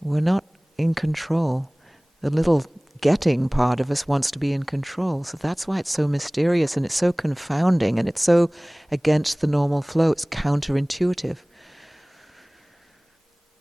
We're not in control. The little getting part of us wants to be in control. So that's why it's so mysterious and it's so confounding and it's so against the normal flow. It's counterintuitive.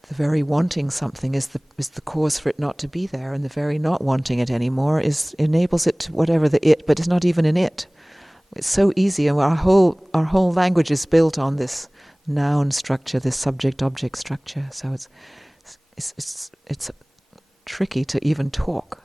The very wanting something is the is the cause for it not to be there, and the very not wanting it anymore is enables it to whatever the it, but it's not even an it. It's so easy, and our whole our whole language is built on this noun structure, this subject-object structure. So it's it's it's, it's tricky to even talk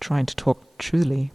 trying to talk truly.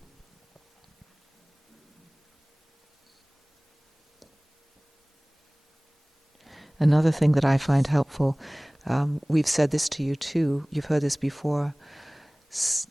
Another thing that I find helpful, um, we've said this to you too, you've heard this before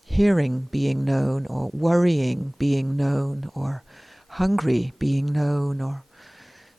hearing being known, or worrying being known, or hungry being known, or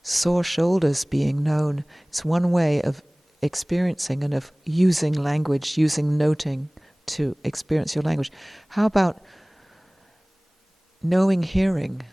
sore shoulders being known. It's one way of experiencing and of using language, using noting to experience your language. How about knowing hearing,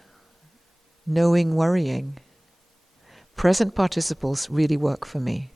knowing worrying? Present participles really work for me.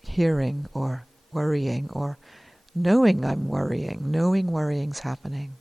Hearing or worrying or knowing I'm worrying, knowing worrying's happening.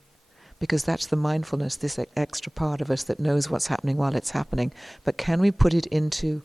Because that's the mindfulness, this extra part of us that knows what's happening while it's happening. But can we put it into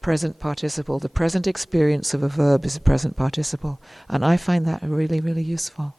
present participle. The present experience of a verb is a present participle. And I find that really, really useful.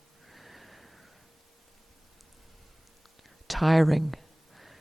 Tiring,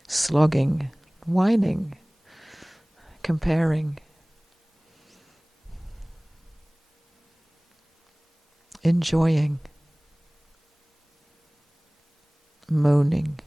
slogging, whining, comparing. Enjoying, moaning,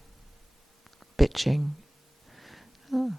bitching. Oh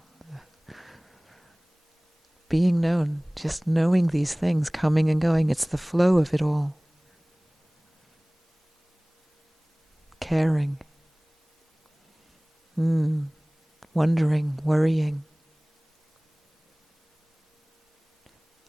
being known, just knowing these things coming and going. It's the flow of it all. caring, mm, wondering, worrying.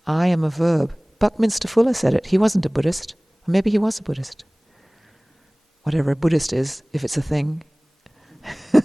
I am a verb. Buckminster Fuller said it. He wasn't a Buddhist. Or maybe he was a Buddhist. Whatever a Buddhist is, if it's a thing.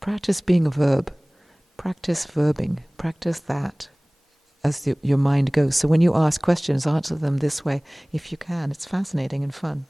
Practice being a verb. Practice verbing. Practice that as the, your mind goes. So when you ask questions, answer them this way if you can. It's fascinating and fun.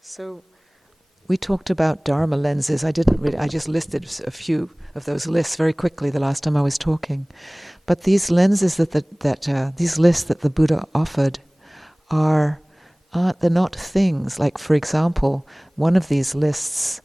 So we talked about Dharma lenses. I didn't really, I just listed a few of those lists very quickly the last time I was talking. But these lenses that, the, that uh, these lists that the Buddha offered are, uh, they're not things. Like, for example, one of these lists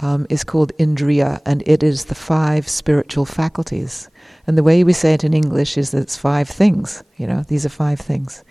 um, is called Indriya, and it is the five spiritual faculties. And the way we say it in English is that it's five things. You know, these are five things.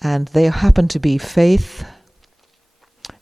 And they happen to be faith,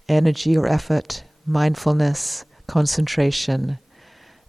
energy or effort, mindfulness, concentration,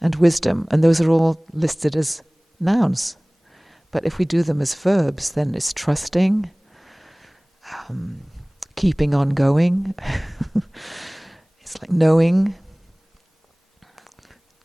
and wisdom. And those are all listed as nouns. But if we do them as verbs, then it's trusting, um, keeping on going. it's like knowing,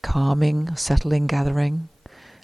calming, settling, gathering,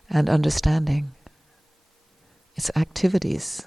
and understanding. It's activities,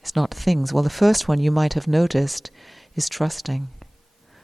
it's not things. Well, the first one you might have noticed is trusting.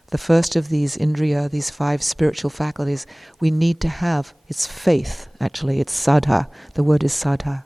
The first of these indriya, these five spiritual faculties, we need to have. It's faith, actually. It's sadha. The word is sadha.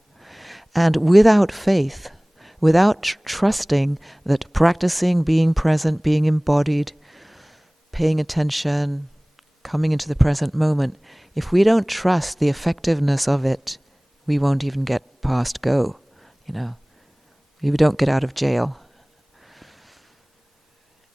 And without faith, without tr- trusting that practicing, being present, being embodied, paying attention, coming into the present moment, if we don't trust the effectiveness of it, we won't even get past go, you know. We don't get out of jail.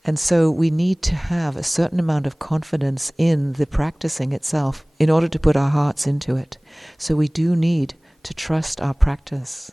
And so we need to have a certain amount of confidence in the practicing itself in order to put our hearts into it. So we do need to trust our practice.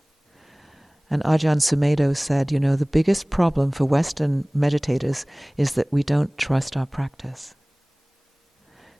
And Ajahn Sumedho said, you know, the biggest problem for Western meditators is that we don't trust our practice.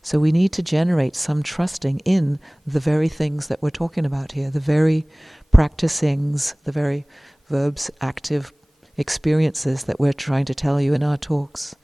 So we need to generate some trusting in the very things that we're talking about here, the very practicings, the very verbs, active experiences that we're trying to tell you in our talks.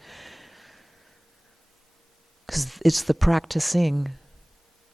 Because it's the practicing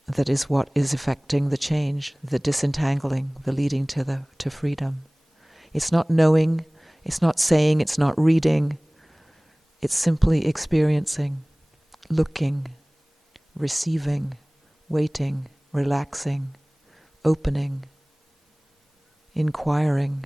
that is what is affecting the change, the disentangling, the leading to the to freedom. It's not knowing, it's not saying, it's not reading. It's simply experiencing, looking, receiving, waiting, relaxing, opening, inquiring.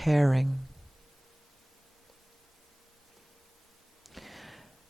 Caring.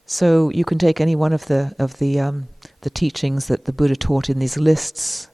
So you can take any one of the of the um, the teachings that the Buddha taught in these lists,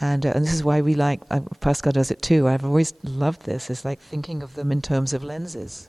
and uh, and this is why we like uh, Pascal does it too. I've always loved this. It's like thinking of them in terms of lenses,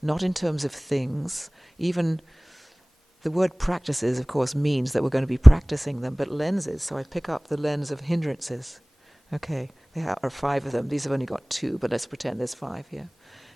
not in terms of things. Even the word practices, of course, means that we're going to be practicing them, but lenses. So I pick up the lens of hindrances. Okay, there are five of them. These have only got two, but let's pretend there's five here.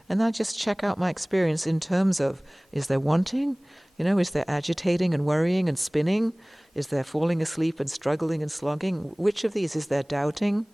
And I just check out my experience in terms of is there wanting? You know, is there agitating and worrying and spinning? Is there falling asleep and struggling and slogging? Which of these is there doubting?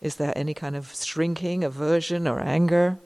Is there any kind of shrinking, aversion, or anger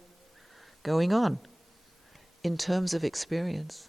going on in terms of experience?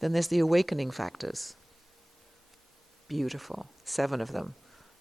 Then there's the awakening factors. Beautiful. Seven of them.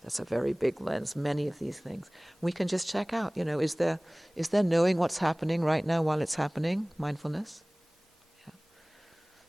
That's a very big lens, many of these things. We can just check out, you know, is there, is there knowing what's happening right now while it's happening, mindfulness? Yeah.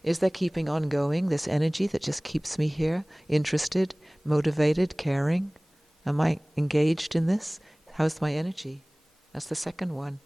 Is there keeping on going, this energy that just keeps me here, interested, motivated, caring? Am I engaged in this? How's my energy? That's the second one.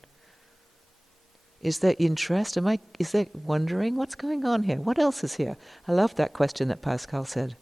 Is there interest? Am I, is there wondering what's going on here? What else is here? I love that question that Pascal said.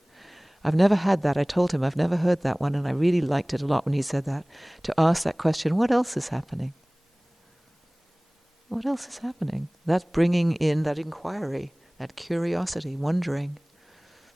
I've never had that. I told him I've never heard that one, and I really liked it a lot when he said that. To ask that question, what else is happening? What else is happening? That's bringing in that inquiry, that curiosity, wondering.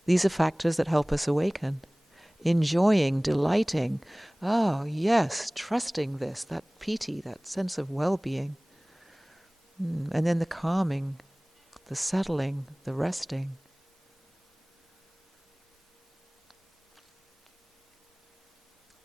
These are factors that help us awaken. Enjoying, delighting. Oh, yes, trusting this, that piti, that sense of well being. Mm. And then the calming, the settling, the resting.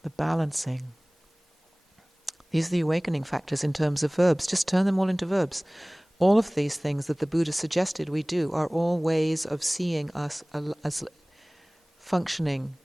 The balancing. These are the awakening factors in terms of verbs. Just turn them all into verbs. All of these things that the Buddha suggested we do are all ways of seeing us as functioning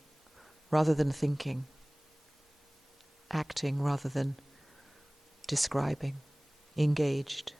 rather than thinking, acting rather than describing, engaged.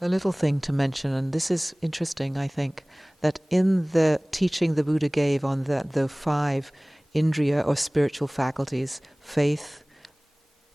A little thing to mention, and this is interesting, I think, that in the teaching the Buddha gave on the, the five indriya or spiritual faculties, faith,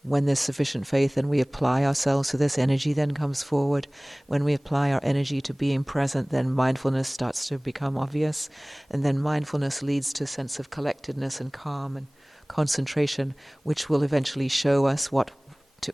when there's sufficient faith and we apply ourselves to this, energy then comes forward. When we apply our energy to being present, then mindfulness starts to become obvious. And then mindfulness leads to a sense of collectedness and calm and concentration, which will eventually show us what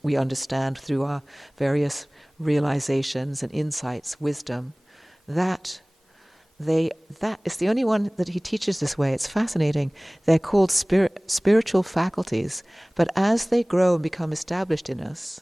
we understand through our various realizations and insights, wisdom. That they that is the only one that he teaches this way. It's fascinating. They're called spirit, spiritual faculties, but as they grow and become established in us,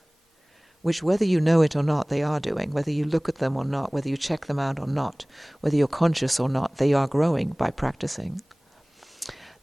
which whether you know it or not, they are doing, whether you look at them or not, whether you check them out or not, whether you're conscious or not, they are growing by practicing.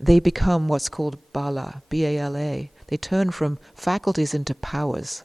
They become what's called bala, B A L A. They turn from faculties into powers.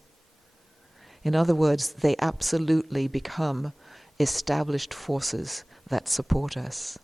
In other words, they absolutely become established forces that support us.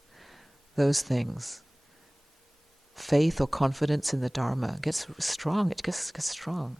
Those things. Faith or confidence in the Dharma gets strong, it gets, gets strong.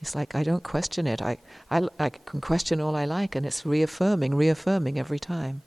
It's like I don't question it. I, I, I can question all I like, and it's reaffirming, reaffirming every time.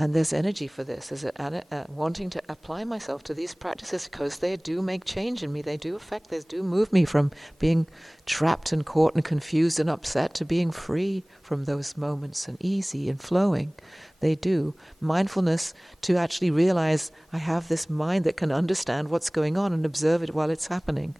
And there's energy for this. There's a, a, wanting to apply myself to these practices because they do make change in me. They do affect, they do move me from being trapped and caught and confused and upset to being free from those moments and easy and flowing. They do. Mindfulness to actually realize I have this mind that can understand what's going on and observe it while it's happening.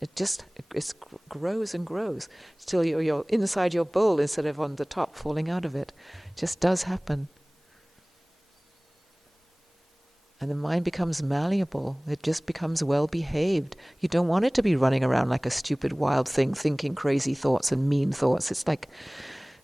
it just it grows and grows till you're, you're inside your bowl instead of on the top, falling out of it. It just does happen. And the mind becomes malleable. It just becomes well behaved. You don't want it to be running around like a stupid wild thing, thinking crazy thoughts and mean thoughts. It's like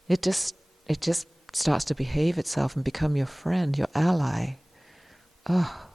it just it just starts to behave itself and become your friend, your ally. Oh.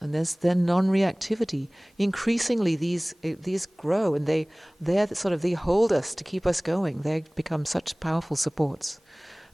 And there's then non-reactivity. Increasingly, these these grow, and they they're sort of they hold us to keep us going. They become such powerful supports.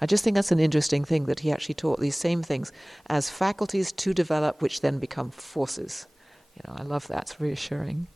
I just think that's an interesting thing that he actually taught these same things as faculties to develop, which then become forces. You know, I love that. It's reassuring.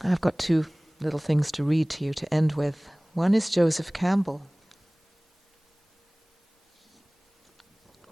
I've got two little things to read to you to end with. One is Joseph Campbell.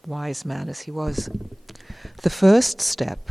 Wise man as he was. The first step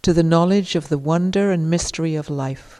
to the knowledge of the wonder and mystery of life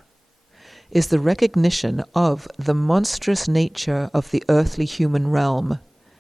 is the recognition of the monstrous nature of the earthly human realm,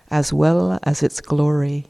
as well as its glory.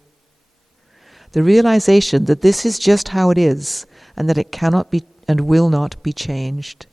The realization that this is just how it is, and that it cannot be and will not be changed.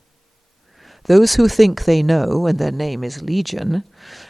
Those who think they know, and their name is Legion,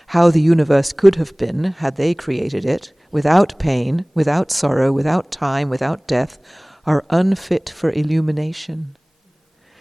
how the universe could have been had they created it, without pain, without sorrow, without time, without death, are unfit for illumination.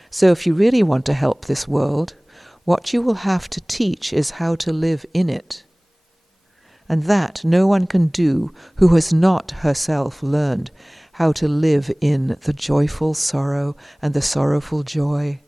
So, if you really want to help this world, what you will have to teach is how to live in it. And that no one can do who has not herself learned how to live in the joyful sorrow and the sorrowful joy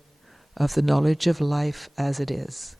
of the knowledge of life as it is.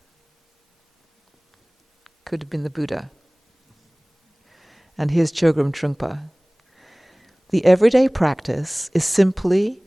Could have been the Buddha. And here's Chogyam Trungpa. The everyday practice is simply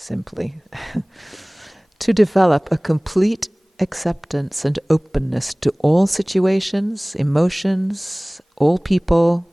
simply, to develop a complete acceptance and openness to all situations, emotions, all people,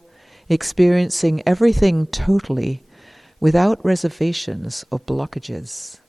experiencing everything totally without reservations or blockages,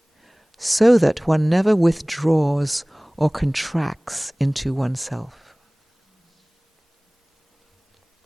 so that one never withdraws or contracts into oneself.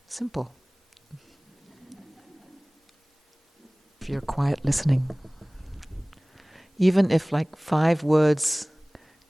Simple. If you're quiet listening even if like five words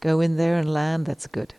go in there and land, that's good.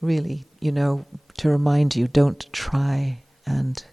Really, you know, to remind you, don't try and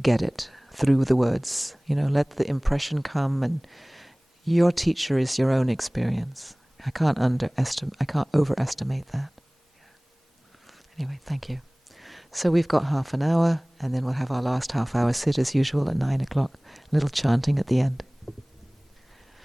get it through the words. You know, let the impression come, and your teacher is your own experience. I can't underestimate. I can't overestimate that. Anyway, thank you. So we've got half an hour, and then we'll have our last half hour sit as usual at nine o'clock. Little chanting at the end.